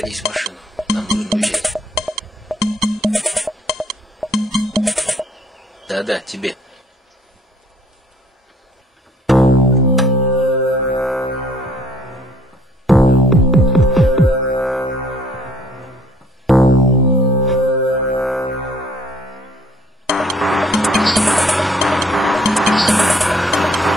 Садись в машину. Нам нужно уезжать. Да-да, тебе.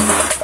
Thank you.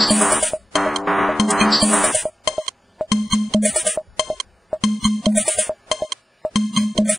Thank